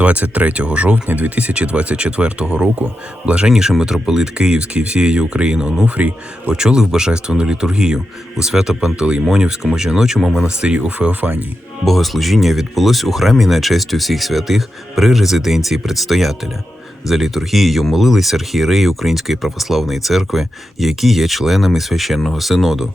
23 жовтня 2024 року блаженніший митрополит Київський всієї України Онуфрій очолив божественну літургію у Свято-Пантелеймонівському жіночому монастирі у Феофанії. Богослужіння відбулось у храмі на честь усіх святих при резиденції предстоятеля. За літургією молились архієреї Української православної церкви, які є членами священного синоду.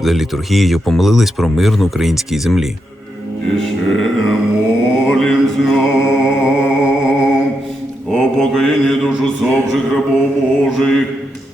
За літургією помолились про мир на українській землі. Еще молимся усопших рабов Божиих,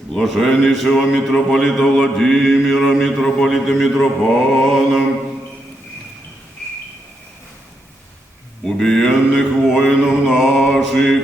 блаженнейшего митрополита Владимира, митрополита Митрофана, убиенных воинов наших,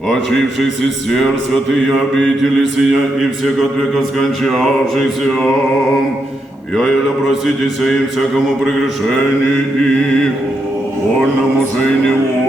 очивших сестер, святые обители сия и всех от века скончавшихся, я еле проститеся им всякому прегрешению их, вольному же и невольному.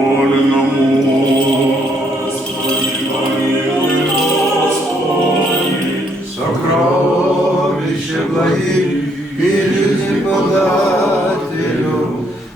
Сокровище благих и жизни подателю,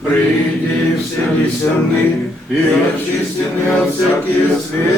приди вселися ны и очисти от всяких скверны,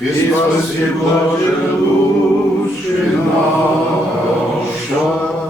и спаси Боже души наша.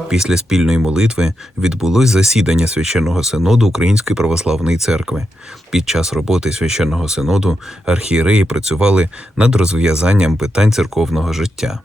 Після спільної молитви відбулось засідання священного синоду Української православної церкви. Під час роботи священного синоду архієреї працювали над розв'язанням питань церковного життя.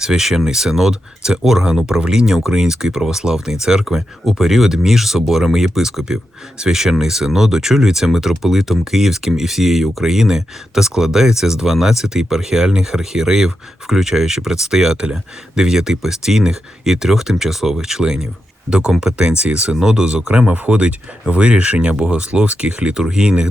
Священний синод це орган управління Української православної церкви у період між соборами єпископів. Священний синод очолюється митрополитом Київським і всієї України та складається з 12 єпархіальних архіреїв, включаючи предстоятеля, 9 постійних і трьох тимчасових членів. До компетенції синоду, зокрема, входить вирішення богословських, літургійних,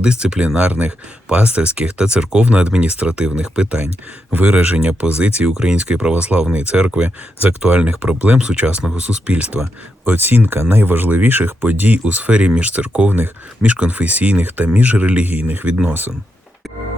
дисциплінарних, пастирських та церковно-адміністративних питань, вираження позицій Української православної церкви з актуальних проблем сучасного суспільства, оцінка найважливіших подій у сфері міжцерковних, міжконфесійних та міжрелігійних відносин.